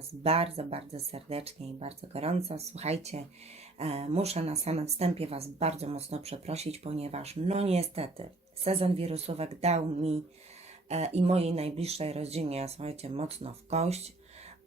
Was bardzo, bardzo serdecznie i bardzo gorąco. Słuchajcie, e, muszę na samym wstępie Was bardzo mocno przeprosić, ponieważ no niestety sezon wirusówek dał mi e, i mojej najbliższej rodzinie, słuchajcie, mocno w kość.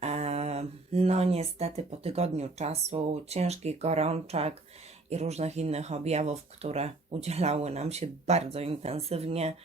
E, no niestety po tygodniu czasu, ciężkich gorączek i różnych innych objawów, które udzielały nam się bardzo intensywnie,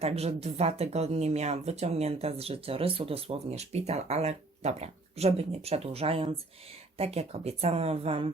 Także dwa tygodnie miałam wyciągnięte z życiorysu, dosłownie szpital, ale dobra, żeby nie przedłużając, tak jak obiecałam Wam,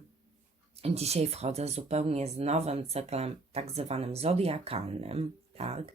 dzisiaj wchodzę zupełnie z nowym cyklem, tak zwanym zodiakalnym, tak?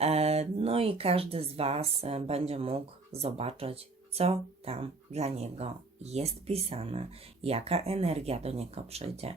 E, No i każdy z Was e, będzie mógł zobaczyć, co tam dla niego jest pisane, jaka energia do niego przyjdzie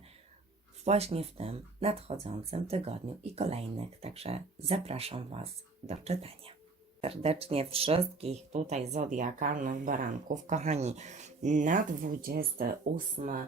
właśnie w tym nadchodzącym tygodniu i kolejnych. Także zapraszam Was do czytania. Serdecznie wszystkich tutaj zodiakalnych baranków, kochani, na 28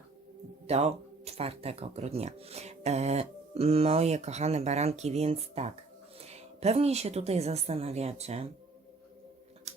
do 4 grudnia. E, moje kochane baranki, więc tak, pewnie się tutaj zastanawiacie,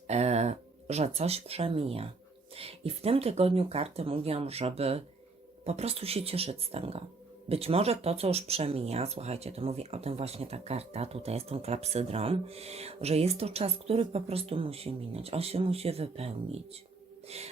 e, że coś przemija. I w tym tygodniu karty mówią, żeby po prostu się cieszyć z tego. Być może to, co już przemija, słuchajcie, to mówi o tym właśnie ta karta, tutaj jest ten klapsydrom, że jest to czas, który po prostu musi minąć, on się musi wypełnić.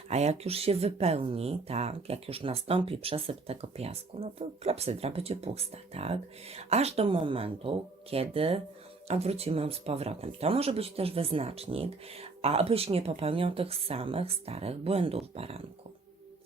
A jak już się wypełni, tak, jak już nastąpi przesyp tego piasku, no to klapsydra będzie pusta, tak? Aż do momentu, kiedy odwrócimy ją z powrotem. To może być też wyznacznik, abyś nie popełniał tych samych starych błędów baranku.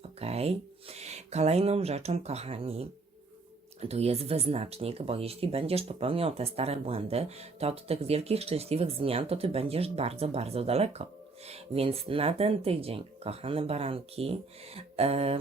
Ok? Kolejną rzeczą, kochani, tu jest wyznacznik, bo jeśli będziesz popełniał te stare błędy, to od tych wielkich, szczęśliwych zmian, to ty będziesz bardzo, bardzo daleko. Więc na ten tydzień, kochane baranki, e,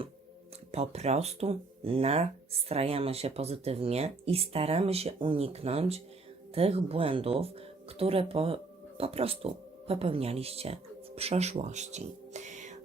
po prostu nastrajamy się pozytywnie i staramy się uniknąć tych błędów, które po, po prostu popełnialiście w przeszłości.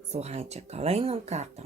Słuchajcie, kolejną kartą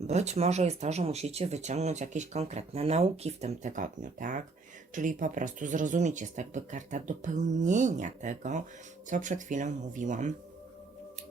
być może jest to, że musicie wyciągnąć jakieś konkretne nauki w tym tygodniu, tak? Czyli po prostu zrozumieć, jest jakby karta dopełnienia tego, co przed chwilą mówiłam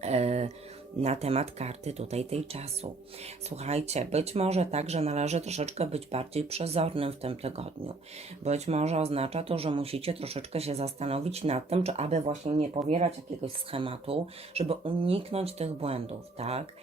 e, na temat karty tutaj tej czasu. Słuchajcie, być może także należy troszeczkę być bardziej przezornym w tym tygodniu. Być może oznacza to, że musicie troszeczkę się zastanowić nad tym, czy aby właśnie nie powierać jakiegoś schematu, żeby uniknąć tych błędów, tak?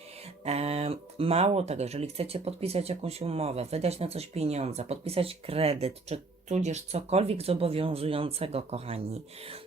Mało tego, jeżeli chcecie podpisać jakąś umowę, wydać na coś pieniądze, podpisać kredyt, czy tudzież cokolwiek zobowiązującego, kochani,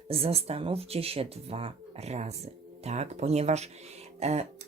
zastanówcie się dwa razy, tak? Ponieważ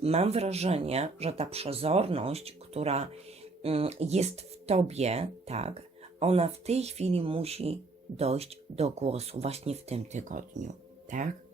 mam wrażenie, że ta przezorność, która mm, jest w tobie, tak, ona w tej chwili musi dojść do głosu właśnie w tym tygodniu, tak?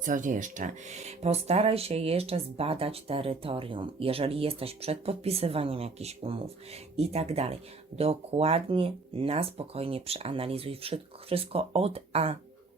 Co jeszcze? Postaraj się jeszcze zbadać terytorium, jeżeli jesteś przed podpisywaniem jakichś umów i tak dalej. Dokładnie, na spokojnie przeanalizuj wszystko od A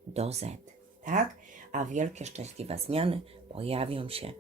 do Z, tak? A wielkie, szczęśliwe zmiany pojawią się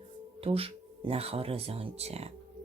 tuż na horyzoncie.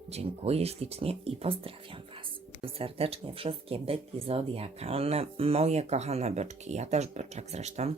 Dziękuję ślicznie i pozdrawiam Was. Serdecznie wszystkie byki zodiakalne, moje kochane byczki, ja też byczek zresztą.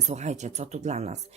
Słuchajcie, co tu dla nas?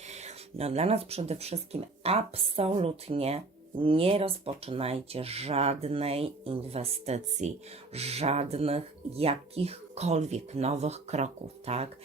No dla nas przede wszystkim absolutnie nie rozpoczynajcie żadnej inwestycji, żadnych jakichkolwiek nowych kroków, tak?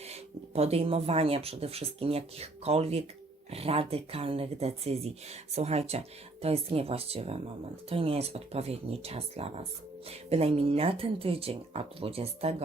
Podejmowania przede wszystkim jakichkolwiek radykalnych decyzji. Słuchajcie, to jest niewłaściwy moment, to nie jest odpowiedni czas dla Was. Bynajmniej na ten tydzień od 20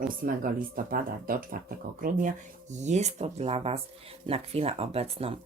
8 listopada do 4 grudnia jest to dla Was na chwilę obecną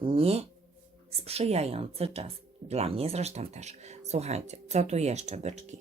niesprzyjający czas. Dla mnie zresztą też. Słuchajcie, co tu jeszcze, byczki?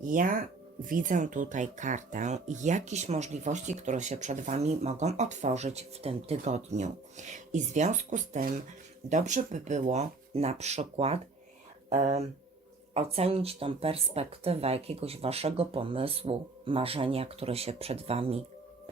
Ja widzę tutaj kartę jakichś możliwości, które się przed Wami mogą otworzyć w tym tygodniu. I w związku z tym dobrze by było na przykład ocenić tą perspektywę jakiegoś Waszego pomysłu, marzenia, które się przed Wami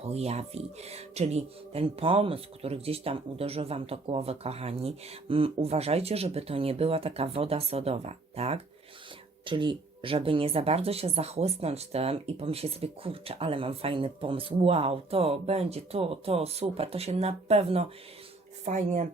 pojawi. Czyli ten pomysł, który gdzieś tam uderzy Wam do głowy, kochani, m, uważajcie, żeby to nie była taka woda sodowa, tak? Czyli żeby nie za bardzo się zachłysnąć tym i pomyśleć sobie, kurczę, ale mam fajny pomysł, wow, to będzie, to, to, super, to się na pewno fajnie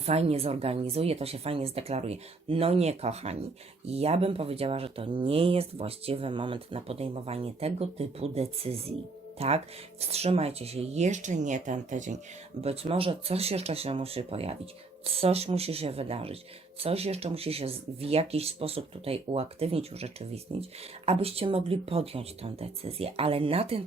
fajnie zorganizuje, to się fajnie zdeklaruje. No nie, kochani, ja bym powiedziała, że to nie jest właściwy moment na podejmowanie tego typu decyzji. Tak, wstrzymajcie się, jeszcze nie ten tydzień. Być może coś jeszcze się musi pojawić, coś musi się wydarzyć, coś jeszcze musi się w jakiś sposób tutaj uaktywnić, urzeczywistnić, abyście mogli podjąć tą decyzję. Ale na ten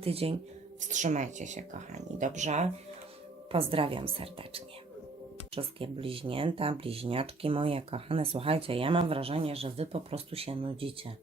tydzień wstrzymajcie się, kochani, dobrze? Pozdrawiam serdecznie wszystkie bliźnięta, bliźniaczki moje kochane, słuchajcie, ja mam wrażenie, że wy po prostu się nudzicie.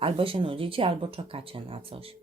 Albo się nudzicie, albo czekacie na coś.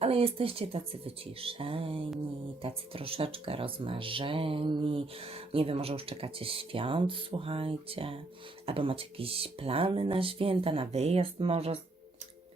Ale jesteście tacy wyciszeni, tacy troszeczkę rozmarzeni. Nie wiem, może już czekacie świąt, słuchajcie. Albo macie jakieś plany na święta, na wyjazd może.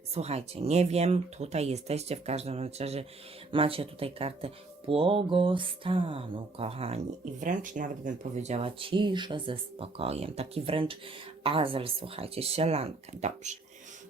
Słuchajcie, nie wiem, tutaj jesteście w każdym razie, macie tutaj kartę błogostanu, kochani. I wręcz nawet bym powiedziała ciszę ze spokojem. Taki wręcz azel, słuchajcie, sielankę. Dobrze.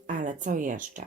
Ale co jeszcze?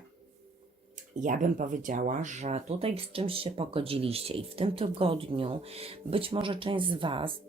Ja bym powiedziała, że tutaj z czymś się pogodziliście i w tym tygodniu być może część z Was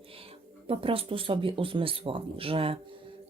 po prostu sobie uzmysłowi, że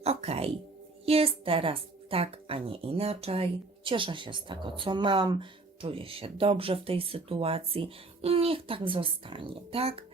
okej, jest teraz tak, a nie inaczej, cieszę się z tego, co mam, czuję się dobrze w tej sytuacji i niech tak zostanie, tak?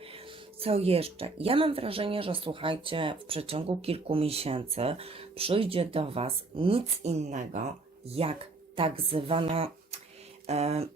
Co jeszcze? Ja mam wrażenie, że słuchajcie, w przeciągu kilku miesięcy przyjdzie do Was nic innego jak tak zwana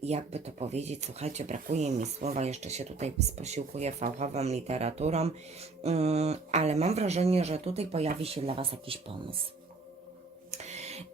jakby to powiedzieć, słuchajcie, brakuje mi słowa, jeszcze się tutaj posiłkuję fachową literaturą, mm, ale mam wrażenie, że tutaj pojawi się dla Was jakiś pomysł.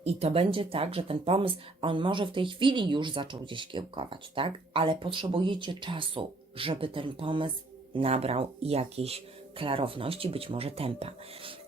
I to będzie tak, że ten pomysł, on może w tej chwili już zaczął gdzieś kiełkować, tak? Ale potrzebujecie czasu, żeby ten pomysł nabrał jakiejś klarowności, być może tempa.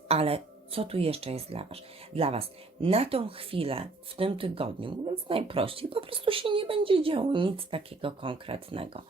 Ale co tu jeszcze jest dla was? Dla Was. Na tą chwilę, w tym tygodniu, mówiąc najprościej, po prostu się nie będzie działo nic takiego konkretnego.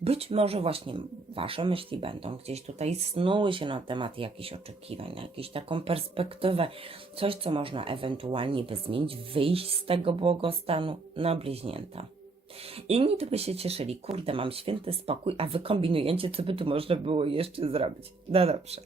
Być może właśnie Wasze myśli będą gdzieś tutaj snuły się na temat jakichś oczekiwań, na jakąś taką perspektywę, coś, co można ewentualnie by zmienić, wyjść z tego błogostanu na bliźnięta. Inni to by się cieszyli, kurde, mam święty spokój, a wy kombinujecie, co by tu można było jeszcze zrobić. No dobrze.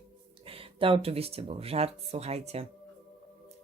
To oczywiście był żart, słuchajcie.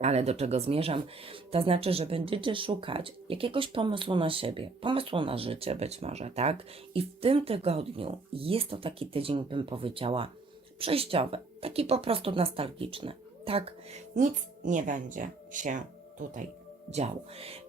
Ale do czego zmierzam? To znaczy, że będziecie szukać jakiegoś pomysłu na siebie, pomysłu na życie być może, tak? I w tym tygodniu jest to taki tydzień, bym powiedziała, przejściowy, taki po prostu nostalgiczny. Tak, nic nie będzie się tutaj działo.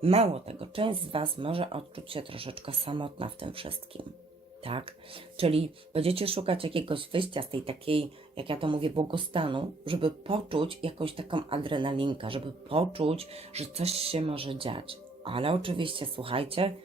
Mało tego, część z Was może odczuć się troszeczkę samotna w tym wszystkim. Tak? Czyli będziecie szukać jakiegoś wyjścia z tej takiej, jak ja to mówię, błogostanu, żeby poczuć jakąś taką adrenalinkę, żeby poczuć, że coś się może dziać. Ale oczywiście, słuchajcie,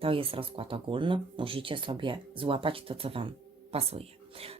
to jest rozkład ogólny, musicie sobie złapać to, co Wam pasuje.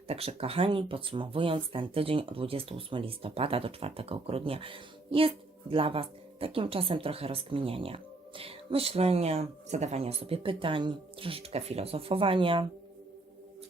Także, kochani, podsumowując, ten tydzień od 28 listopada do 4 grudnia jest dla Was takim czasem trochę rozkminiania, myślenia, zadawania sobie pytań, troszeczkę filozofowania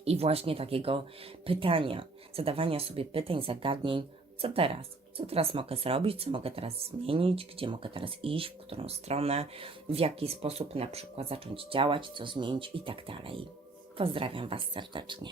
i właśnie takiego pytania, zadawania sobie pytań, zagadnień, co teraz? Co teraz mogę zrobić? Co mogę teraz zmienić? Gdzie mogę teraz iść? W którą stronę? W jaki sposób na przykład zacząć działać? Co zmienić? I tak dalej. Pozdrawiam Was serdecznie.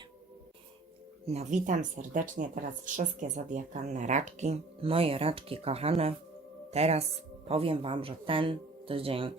No witam serdecznie teraz wszystkie zodiakalne raczki. Moje raczki kochane, teraz powiem Wam, że ten tydzień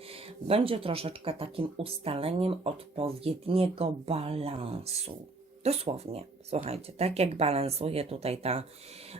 będzie troszeczkę takim ustaleniem odpowiedniego balansu. Dosłownie, słuchajcie, tak jak balansuje tutaj ta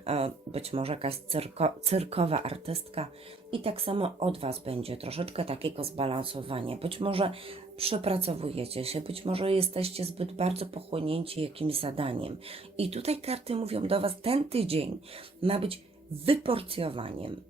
e, być może jakaś cyrko, cyrkowa artystka i tak samo od Was będzie troszeczkę takiego zbalansowania. Być może przepracowujecie się, być może jesteście zbyt bardzo pochłonięci jakimś zadaniem. I tutaj karty mówią do Was, ten tydzień ma być wyporcjowaniem,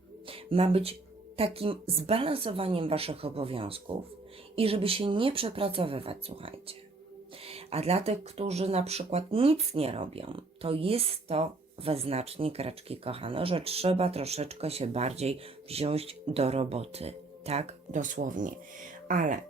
ma być takim zbalansowaniem Waszych obowiązków i żeby się nie przepracowywać, słuchajcie. A dla tych, którzy na przykład nic nie robią, to jest to wyznacznik raczki kochane, że trzeba troszeczkę się bardziej wziąć do roboty. Tak, dosłownie. Ale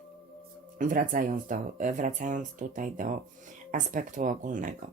wracając, do, wracając tutaj do aspektu ogólnego.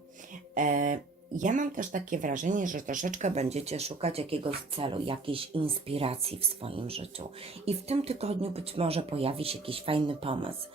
E, ja mam też takie wrażenie, że troszeczkę będziecie szukać jakiegoś celu, jakiejś inspiracji w swoim życiu. I w tym tygodniu być może pojawi się jakiś fajny pomysł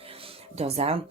do za,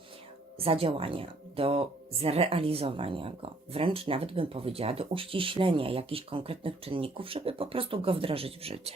zadziałania, do zrealizowania go, wręcz nawet bym powiedziała, do uściślenia jakichś konkretnych czynników, żeby po prostu go wdrożyć w życie.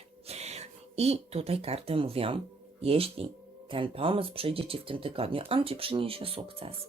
I tutaj karty mówią, jeśli ten pomysł przyjdzie Ci w tym tygodniu, on Ci przyniesie sukces.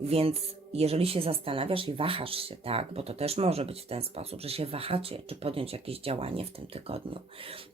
Więc jeżeli się zastanawiasz i wahasz się, tak, bo to też może być w ten sposób, że się wahacie, czy podjąć jakieś działanie w tym tygodniu,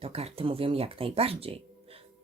to karty mówią jak najbardziej.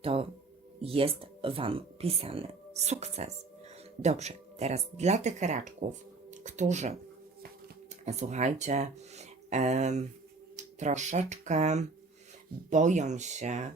To jest Wam pisany sukces. Dobrze, teraz dla tych raczków, którzy, słuchajcie, em, troszeczkę boją się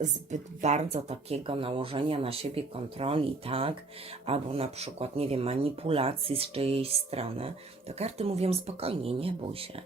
zbyt bardzo takiego nałożenia na siebie kontroli, tak? Albo na przykład, nie wiem, manipulacji z czyjejś strony, to karty mówią spokojnie, nie bój się.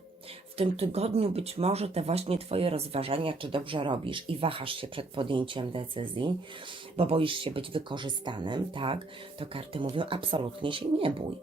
W tym tygodniu być może te właśnie Twoje rozważania, czy dobrze robisz i wahasz się przed podjęciem decyzji, bo boisz się być wykorzystanym, tak? To karty mówią absolutnie się nie bój,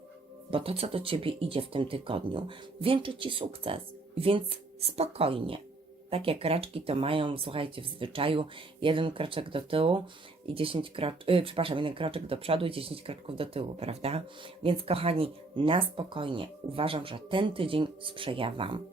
bo to, co do Ciebie idzie w tym tygodniu, wieńczy Ci sukces, więc spokojnie. Tak jak raczki to mają, słuchajcie, w zwyczaju jeden kroczek do tyłu i 10 kroczków, yy, przepraszam, jeden kroczek do przodu i 10 kroczków do tyłu, prawda? Więc kochani, na spokojnie. Uważam, że ten tydzień sprzyja Wam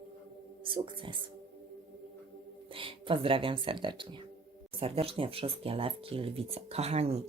sukcesu. Pozdrawiam serdecznie. Serdecznie wszystkie lewki, lwice. Kochani,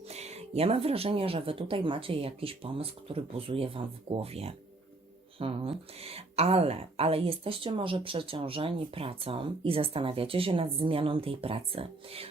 ja mam wrażenie, że Wy tutaj macie jakiś pomysł, który buzuje Wam w głowie. Hmm. Ale, ale jesteście może przeciążeni pracą i zastanawiacie się nad zmianą tej pracy.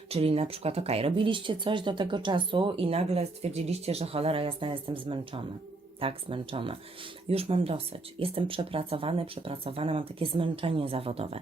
Czyli na przykład, ok, robiliście coś do tego czasu i nagle stwierdziliście, że cholera jasna, jestem zmęczona. Tak, zmęczona. Już mam dosyć. Jestem przepracowany, przepracowana, mam takie zmęczenie zawodowe.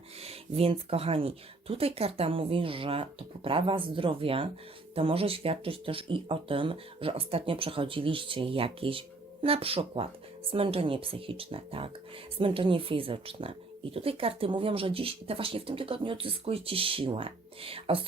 Więc, kochani, tutaj karta mówi, że to poprawa zdrowia to może świadczyć też i o tym, że ostatnio przechodziliście jakieś na przykład zmęczenie psychiczne, tak, zmęczenie fizyczne. I tutaj karty mówią, że dziś, to właśnie w tym tygodniu odzyskujecie siłę.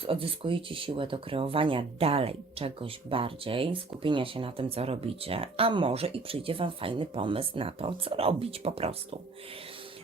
Odzyskujecie siłę do kreowania dalej czegoś bardziej, skupienia się na tym, co robicie, a może i przyjdzie Wam fajny pomysł na to, co robić po prostu.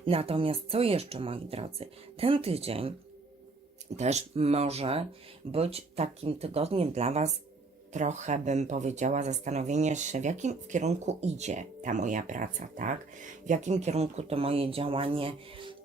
Natomiast co jeszcze, moi drodzy? Ten tydzień też może być takim tygodniem dla Was trochę bym powiedziała zastanowienia się, w jakim kierunku idzie ta moja praca, tak? W jakim kierunku to moje działanie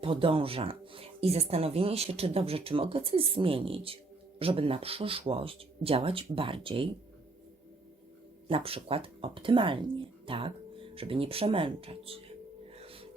podąża i zastanowienie się, czy dobrze, czy mogę coś zmienić, żeby na przyszłość działać bardziej, na przykład optymalnie, tak? Żeby nie przemęczać się.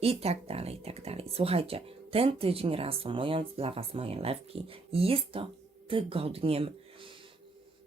I tak dalej, i tak dalej. Słuchajcie, ten tydzień, reasumując dla Was moje lewki, jest to tygodniem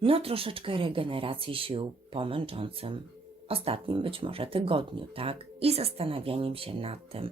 no troszeczkę regeneracji sił po męczącym ostatnim być może tygodniu, tak? I zastanawianiem się nad tym,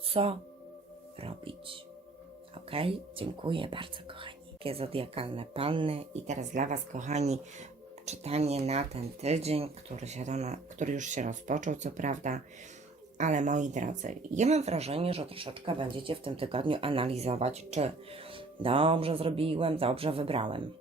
co robić. Ok? Dziękuję bardzo, kochani. Takie zodiakalne panny i teraz dla Was, kochani, czytanie na ten tydzień, który, się do na, który już się rozpoczął, co prawda, ale moi drodzy, ja mam wrażenie, że troszeczkę będziecie w tym tygodniu analizować, czy dobrze zrobiłem, dobrze wybrałem.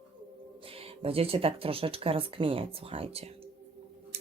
Będziecie tak troszeczkę rozkminiać, słuchajcie.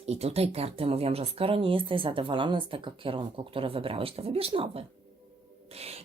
I tutaj karty mówią, że skoro nie jesteś zadowolony z tego kierunku, który wybrałeś, to wybierz nowy.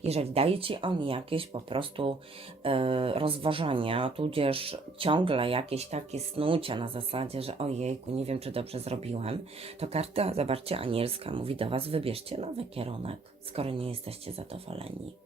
Jeżeli daje Ci on jakieś po prostu e, rozważania, tudzież ciągle jakieś takie snucia na zasadzie, że ojejku, nie wiem, czy dobrze zrobiłem, to karta, zobaczcie, anielska mówi do Was, wybierzcie nowy kierunek, skoro nie jesteście zadowoleni.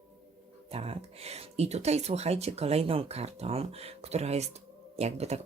Tak. I tutaj słuchajcie kolejną kartą, która jest jakby tak,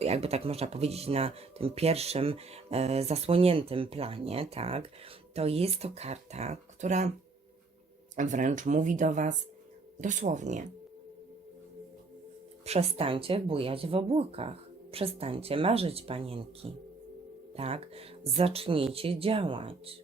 jakby tak można powiedzieć, na tym pierwszym e, zasłoniętym planie, tak, to jest to karta, która wręcz mówi do Was dosłownie: przestańcie bujać w obłokach, przestańcie marzyć panienki, tak, zacznijcie działać,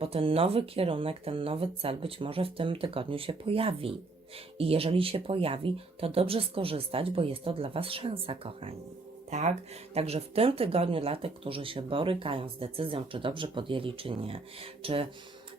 bo ten nowy kierunek, ten nowy cel być może w tym tygodniu się pojawi. I jeżeli się pojawi, to dobrze skorzystać, bo jest to dla Was szansa, kochani. Tak? Także w tym tygodniu dla tych, którzy się borykają z decyzją, czy dobrze podjęli, czy nie, czy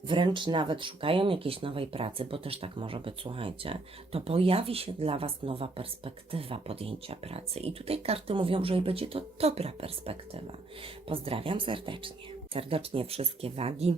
wręcz nawet szukają jakiejś nowej pracy, bo też tak może być, słuchajcie, to pojawi się dla Was nowa perspektywa podjęcia pracy. I tutaj karty mówią, że będzie to dobra perspektywa. Pozdrawiam serdecznie. Serdecznie wszystkie wagi,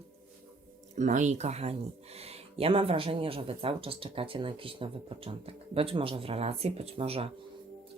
moi kochani. Ja mam wrażenie, że Wy cały czas czekacie na jakiś nowy początek. Być może w relacji, być może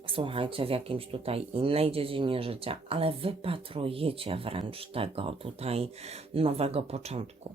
słuchajcie, w jakimś tutaj innej dziedzinie życia, ale wypatrujecie wręcz tego tutaj nowego początku.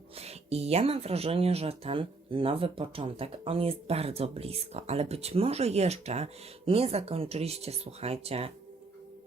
I ja mam wrażenie, że ten nowy początek, on jest bardzo blisko, ale być może jeszcze nie zakończyliście, słuchajcie,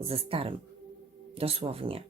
ze starym. Dosłownie.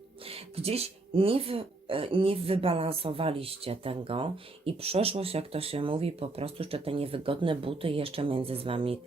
Gdzieś nie, wy, nie wybalansowaliście tego i przeszłość, jak to się mówi, po prostu, że te niewygodne buty jeszcze między z wami,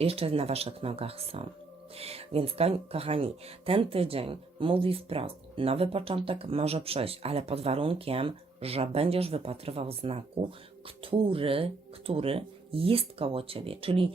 jeszcze na waszych nogach są. Więc, ko- kochani, ten tydzień mówi wprost: nowy początek może przyjść, ale pod warunkiem, że będziesz wypatrywał znaku, który, który jest koło ciebie, czyli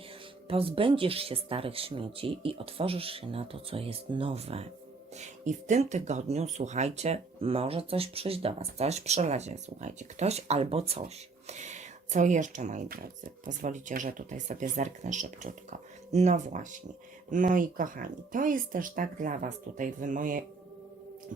pozbędziesz się starych śmieci i otworzysz się na to, co jest nowe. I w tym tygodniu, słuchajcie, może coś przyjść do Was, coś przylezie, słuchajcie, ktoś albo coś. Co jeszcze, moi drodzy? Pozwolicie, że tutaj sobie zerknę szybciutko. No właśnie, moi kochani, to jest też tak dla Was tutaj, Wy moje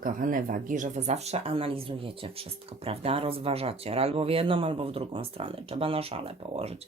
kochane wagi, że Wy zawsze analizujecie wszystko, prawda? Rozważacie albo w jedną, albo w drugą stronę. Trzeba na szale położyć.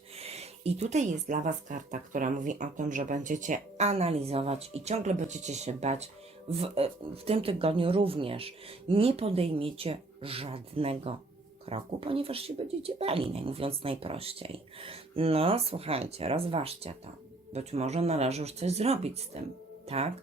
I tutaj jest dla Was karta, która mówi o tym, że będziecie analizować i ciągle będziecie się bać. W, w tym tygodniu również nie podejmiecie żadnego kroku, ponieważ się będziecie bali, naj- mówiąc najprościej. No, słuchajcie, rozważcie to. Być może należy już coś zrobić z tym, tak?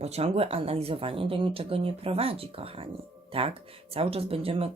Bo ciągłe analizowanie do niczego nie prowadzi, kochani. Tak? Cały czas będziemy,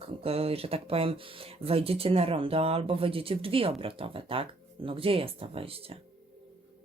że tak powiem, wejdziecie na rondo albo wejdziecie w drzwi obrotowe, tak? No gdzie jest to wejście?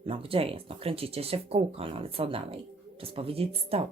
No gdzie jest? No kręcicie się w kółko, no ale co dalej? Czas powiedzieć stop.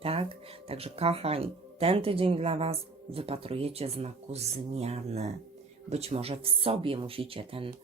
Tak? Także kochani, ten tydzień dla Was wypatrujecie znaku zmiany. Być może w sobie musicie ten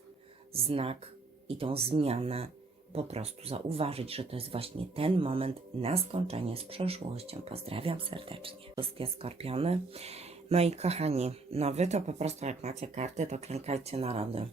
znak i tą zmianę po prostu zauważyć, że to jest właśnie ten moment na skończenie z przeszłością. Pozdrawiam serdecznie. Wszystkie skorpiony. Moi kochani, no wy to po prostu jak macie karty, to klękajcie na rady.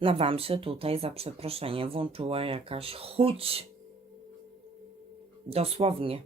No wam się tutaj za przeproszenie włączyła jakaś chuć. Dosłownie.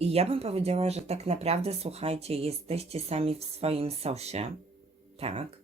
I ja bym powiedziała, że tak naprawdę, słuchajcie, jesteście sami w swoim sosie, tak?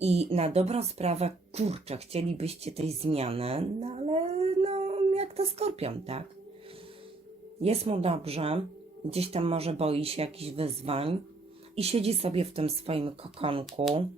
I na dobrą sprawę, kurczę, chcielibyście tej zmiany, no ale no, jak to skorpion, tak? Jest mu dobrze, gdzieś tam może boi się jakichś wyzwań i siedzi sobie w tym swoim kokonku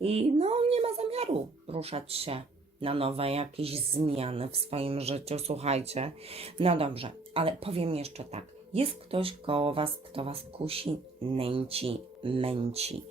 i no nie ma zamiaru ruszać się na nowe jakieś zmiany w swoim życiu, słuchajcie. No dobrze, ale powiem jeszcze tak. Jest ktoś koło Was, kto Was kusi, nęci, męci.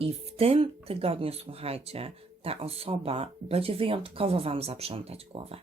I w tym tygodniu, słuchajcie, ta osoba będzie wyjątkowo Wam zaprzątać głowę.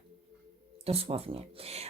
Dosłownie.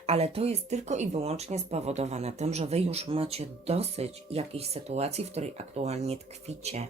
Ale to jest tylko i wyłącznie spowodowane tym, że Wy już macie dosyć jakiejś sytuacji, w której aktualnie tkwicie.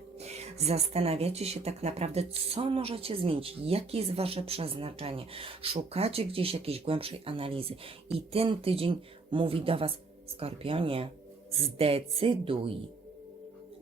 Zastanawiacie się tak naprawdę, co możecie zmienić, jakie jest Wasze przeznaczenie. Szukacie gdzieś jakiejś głębszej analizy. I ten tydzień mówi do Was, Skorpionie, zdecyduj.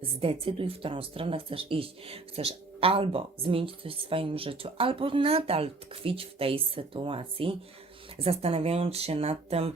Zdecyduj, w którą stronę chcesz iść. Chcesz albo zmienić coś w swoim życiu, albo nadal tkwić w tej sytuacji, zastanawiając się nad tym,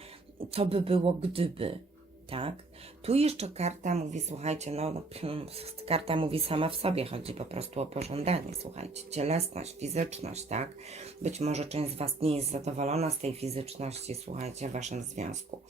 co by było gdyby, tak? Tu jeszcze karta mówi, słuchajcie, no, no karta mówi sama w sobie, chodzi po prostu o pożądanie, słuchajcie, cielesność, fizyczność, tak? Być może część z Was nie jest zadowolona z tej fizyczności, słuchajcie, w Waszym związku.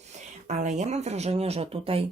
Ale ja mam wrażenie, że tutaj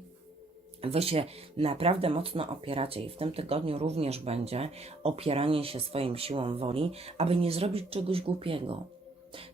Wy się naprawdę mocno opieracie i w tym tygodniu również będzie opieranie się swoim siłą woli, aby nie zrobić czegoś głupiego.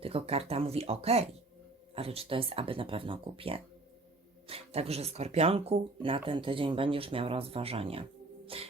Tylko karta mówi ok, ale czy to jest aby na pewno głupie? Także Skorpionku, na ten tydzień będziesz miał rozważania.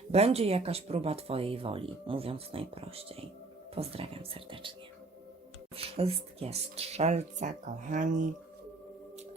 Będzie jakaś próba Twojej woli, mówiąc najprościej. Pozdrawiam serdecznie. Wszystkie strzelce, kochani,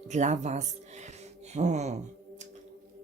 dla Was. Hmm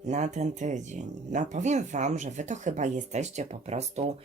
na ten tydzień. No powiem Wam, że Wy to chyba jesteście po prostu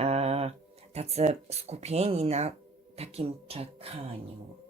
e, tacy skupieni na takim czekaniu.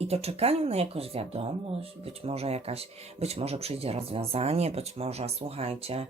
I to czekaniu na jakąś wiadomość, być może jakaś, być może przyjdzie rozwiązanie, być może, słuchajcie,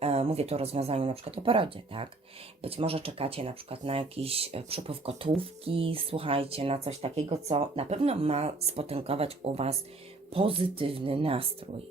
e, mówię tu o rozwiązaniu na przykład o porodzie, tak? Być może czekacie na przykład na jakiś e, przypływ gotówki, słuchajcie, na coś takiego, co na pewno ma spotęgować u Was pozytywny nastrój.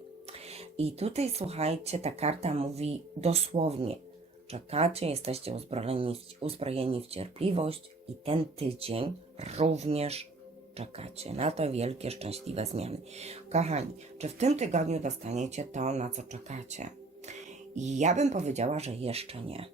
I tutaj słuchajcie, ta karta mówi dosłownie: czekacie, jesteście uzbrojeni, uzbrojeni w cierpliwość, i ten tydzień również czekacie, na te wielkie, szczęśliwe zmiany. Kochani, czy w tym tygodniu dostaniecie to, na co czekacie? I ja bym powiedziała, że jeszcze nie.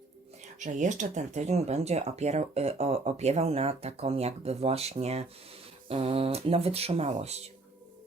Że jeszcze ten tydzień będzie opierał, y, opiewał na taką jakby właśnie mm, no, wytrzymałość.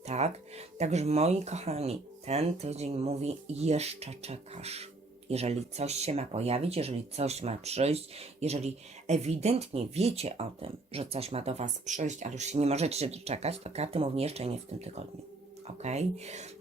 Tak? Także moi kochani, ten tydzień mówi jeszcze czekasz. Jeżeli coś się ma pojawić, jeżeli coś ma przyjść, jeżeli ewidentnie wiecie o tym, że coś ma do Was przyjść, ale już się nie możecie doczekać, to karty mówią jeszcze nie w tym tygodniu. Ok?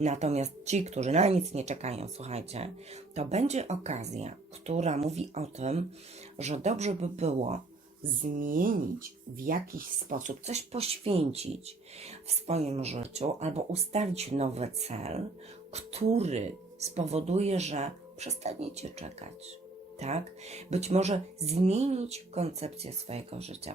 Natomiast ci, którzy na nic nie czekają, słuchajcie, to będzie okazja, która mówi o tym, że dobrze by było zmienić w jakiś sposób, coś poświęcić w swoim życiu albo ustalić nowy cel, który spowoduje, że przestaniecie czekać. Tak? Być może zmienić koncepcję swojego życia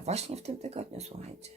właśnie w tym tygodniu, słuchajcie.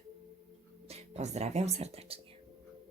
Pozdrawiam serdecznie.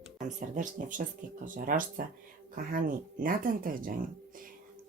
Witam serdecznie wszystkie koziorożce. Kochani, na ten tydzień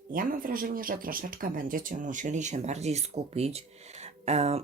ja mam wrażenie, że troszeczkę będziecie musieli się bardziej skupić e,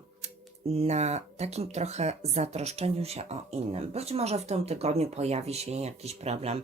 na takim trochę zatroszczeniu się o innym. Być może w tym tygodniu pojawi się jakiś problem,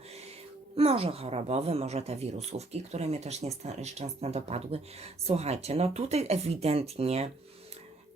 może chorobowy, może te wirusówki, które mnie też nieszczęsne dopadły. Słuchajcie, no tutaj ewidentnie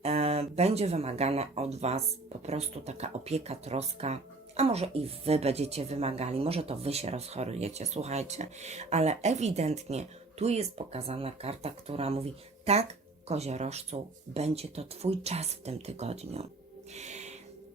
e, będzie wymagana od Was po prostu taka opieka, troska, a może i Wy będziecie wymagali, może to Wy się rozchorujecie, słuchajcie, ale ewidentnie tu jest pokazana karta, która mówi tak, koziorożcu, będzie to Twój czas w tym tygodniu.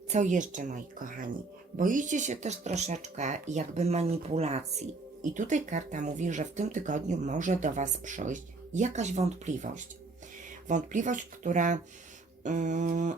Co jeszcze, moi kochani? Boicie się też troszeczkę jakby manipulacji. I tutaj karta mówi, że w tym tygodniu może do Was przyjść jakaś wątpliwość. Wątpliwość, która mm,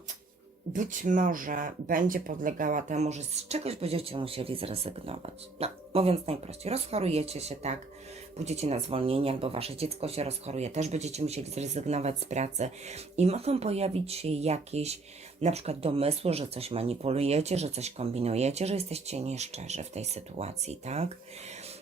być może będzie podlegała temu, że z czegoś będziecie musieli zrezygnować. No, mówiąc najprościej, rozchorujecie się tak, pójdziecie na zwolnienie, albo wasze dziecko się rozchoruje, też będziecie musieli zrezygnować z pracy i mogą pojawić się jakieś na przykład domysły, że coś manipulujecie, że coś kombinujecie, że jesteście nieszczerzy w tej sytuacji, tak?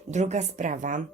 Druga sprawa,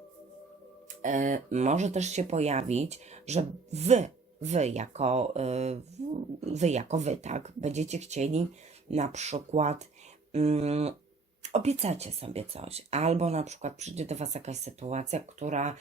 e, może też się pojawić, że wy, wy jako, e, wy jako wy, tak, będziecie chcieli na przykład mm, obiecacie sobie coś, albo na przykład przyjdzie do was jakaś sytuacja, która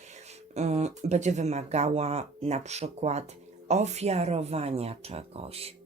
mm, będzie wymagała na przykład ofiarowania czegoś,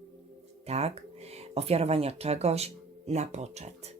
tak? Ofiarowania czegoś na poczet.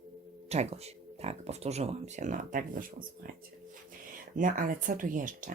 Czegoś, tak, powtórzyłam się, no tak wyszło, słuchajcie. No ale co tu jeszcze?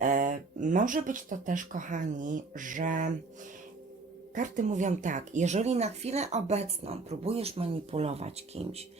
E, może być to też, kochani, że karty mówią tak, jeżeli na chwilę obecną próbujesz manipulować kimś,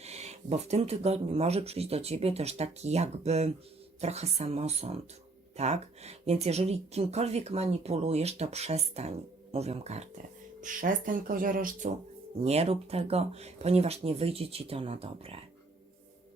bo w tym tygodniu może przyjść do ciebie też taki jakby trochę samosąd, tak? Więc jeżeli kimkolwiek manipulujesz, to przestań, mówią karty. Przestań, koziorożcu, nie rób tego, ponieważ nie wyjdzie ci to na dobre.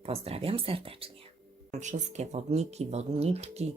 Pozdrawiam serdecznie. Wszystkie wodniki, wodniczki.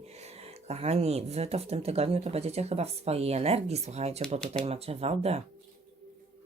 Kochani, wy to w tym tygodniu to będziecie chyba w swojej energii, słuchajcie, bo tutaj macie wodę.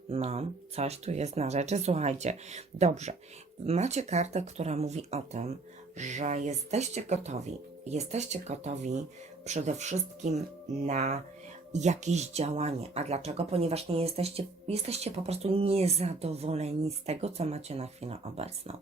No, coś tu jest na rzeczy, słuchajcie. Dobrze, macie kartę, która mówi o tym, że jesteście gotowi. Jesteście gotowi przede wszystkim na jakieś działanie. A dlaczego? Ponieważ nie jesteście, jesteście po prostu niezadowoleni z tego, co macie na chwilę obecną.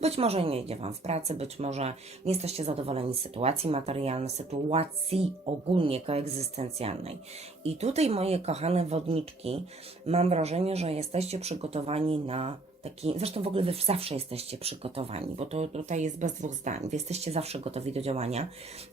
Być może nie idzie Wam w pracy, być może nie jesteście zadowoleni z sytuacji materialnej, sytuacji ogólnie koegzystencjalnej. I tutaj, moje kochane wodniczki, mam wrażenie, że jesteście przygotowani na taki, zresztą w ogóle wy zawsze jesteście przygotowani, bo to tutaj jest bez dwóch zdań. Wy jesteście zawsze gotowi do działania.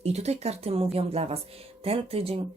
I tutaj karty mówią dla Was, ten tydzień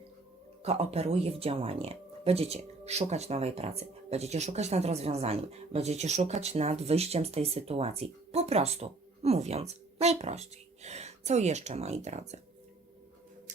kooperuje w działanie. Będziecie szukać nowej pracy, będziecie szukać nad rozwiązaniem, będziecie szukać nad wyjściem z tej sytuacji. Po prostu, mówiąc najprościej. Co jeszcze, moi drodzy?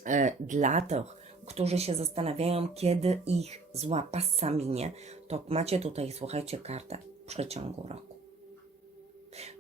E, Dla tych, którzy się zastanawiają, kiedy ich zła passa minie, to macie tutaj, słuchajcie, kartę w przeciągu roku.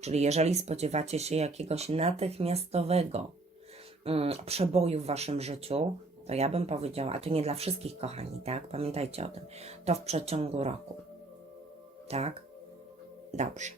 Czyli jeżeli spodziewacie się jakiegoś natychmiastowego mm, przeboju w waszym życiu, to ja bym powiedziała, a to nie dla wszystkich, kochani, tak? Pamiętajcie o tym. To w przeciągu roku. Tak? Dobrze.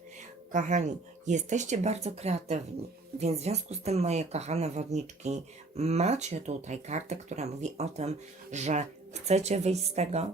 Kochani, jesteście bardzo kreatywni, więc w związku z tym, moje kochane wodniczki, macie tutaj kartę, która mówi o tym, że chcecie wyjść z tego,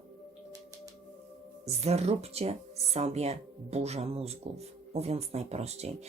zróbcie sobie burzę mózgów, mówiąc najprościej.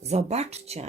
Zobaczcie,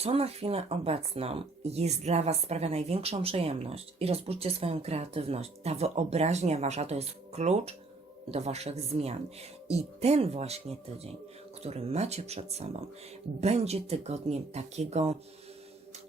co na chwilę obecną jest dla Was sprawia największą przyjemność i rozbudźcie swoją kreatywność. Ta wyobraźnia Wasza to jest klucz do Waszych zmian. I ten właśnie tydzień, który macie przed sobą, będzie tygodniem takiego,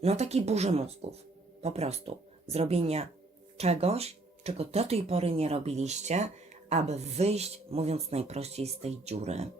no takiej burzy mózgów. Po prostu zrobienia czegoś, czego do tej pory nie robiliście, aby wyjść, mówiąc najprościej, z tej dziury.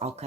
Ok?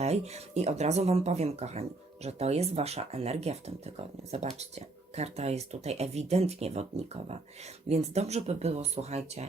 I od razu Wam powiem, kochani, że to jest Wasza energia w tym tygodniu. Zobaczcie, karta jest tutaj ewidentnie wodnikowa, więc dobrze by było, słuchajcie,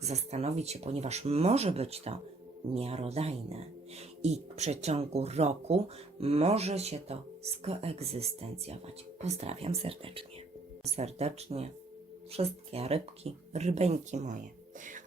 zastanowić się, ponieważ może być to miarodajne i w przeciągu roku może się to skoegzystencjować. Pozdrawiam serdecznie. Serdecznie wszystkie rybki, rybeńki moje.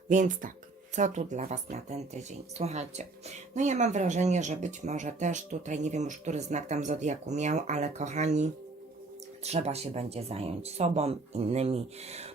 Więc tak, co tu dla Was na ten tydzień? Słuchajcie, no ja mam wrażenie, że być może też tutaj, nie wiem już, który znak tam Zodiaku miał, ale kochani, trzeba się będzie zająć sobą, innymi.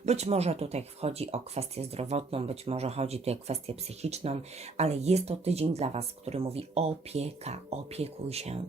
Być może tutaj chodzi o kwestię zdrowotną, być może chodzi tutaj o kwestię psychiczną, ale jest to tydzień dla Was, który mówi opieka, opiekuj się,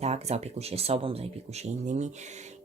tak? Zaopiekuj się sobą, zaopiekuj się innymi.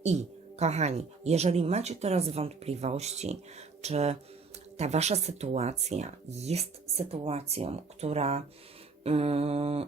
I kochani, jeżeli macie teraz wątpliwości, czy ta Wasza sytuacja jest sytuacją, która mm,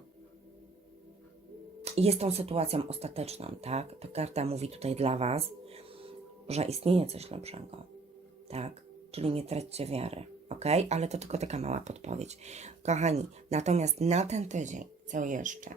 jest tą sytuacją ostateczną, tak? Ta karta mówi tutaj dla Was, że istnieje coś lepszego, tak? Czyli nie traćcie wiary, ok? Ale to tylko taka mała podpowiedź. Kochani, natomiast na ten tydzień, co jeszcze?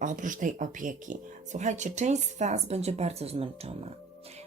Oprócz tej opieki, słuchajcie, część z Was będzie bardzo zmęczona.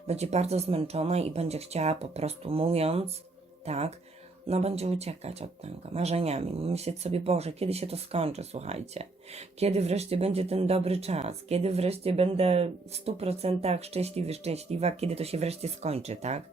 Będzie bardzo zmęczona i będzie chciała po prostu mówiąc, tak, no będzie uciekać od tego, marzeniami, myśleć sobie, Boże, kiedy się to skończy, słuchajcie, kiedy wreszcie będzie ten dobry czas, kiedy wreszcie będę w stu procentach szczęśliwy, szczęśliwa, kiedy to się wreszcie skończy, tak?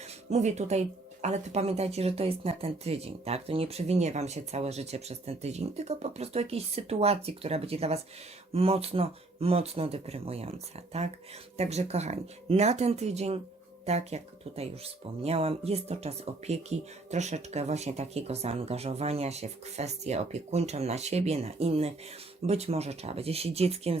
Mówię tutaj, ale to pamiętajcie, że to jest na ten tydzień, tak? To nie przewinie Wam się całe życie przez ten tydzień, tylko po prostu jakiejś sytuacji, która będzie dla Was mocno, mocno deprymująca, tak? Także kochani, na ten tydzień tak jak tutaj już wspomniałam, jest to czas opieki, troszeczkę właśnie takiego zaangażowania się w kwestie opiekuńcze na siebie, na innych. Być może trzeba będzie się dzieckiem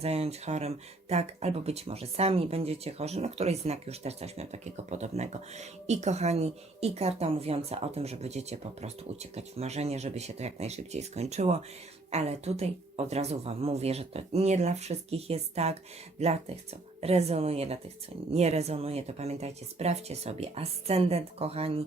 zająć chorym, tak, albo być może sami będziecie chorzy, no któryś znak już też coś miał takiego podobnego. I kochani, i karta mówiąca o tym, że będziecie po prostu uciekać w marzenie, żeby się to jak najszybciej skończyło, ale tutaj od razu Wam mówię, że to nie dla wszystkich jest tak, dla tych, co rezonuje, dla tych, co nie rezonuje, to pamiętajcie, sprawdźcie sobie ascendent, kochani.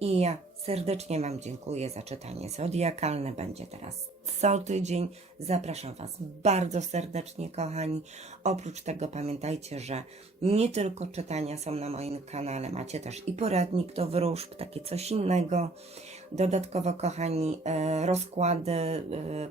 I ja serdecznie Wam dziękuję za czytanie zodiakalne. Będzie teraz co tydzień. Zapraszam Was bardzo serdecznie, kochani. Oprócz tego pamiętajcie, że nie tylko czytania są na moim kanale, macie też i poradnik do wróżb, takie coś innego. Dodatkowo, kochani, e, rozkłady e,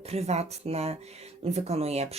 prywatne wykonuję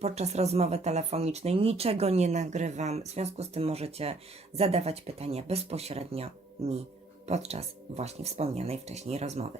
podczas rozmowy telefonicznej. Niczego nie nagrywam, w związku z tym możecie zadawać pytania bezpośrednio mi podczas właśnie wspomnianej wcześniej rozmowy.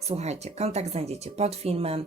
Słuchajcie, kontakt znajdziecie pod filmem.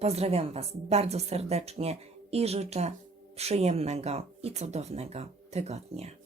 Pozdrawiam Was bardzo serdecznie i życzę przyjemnego i cudownego tygodnia.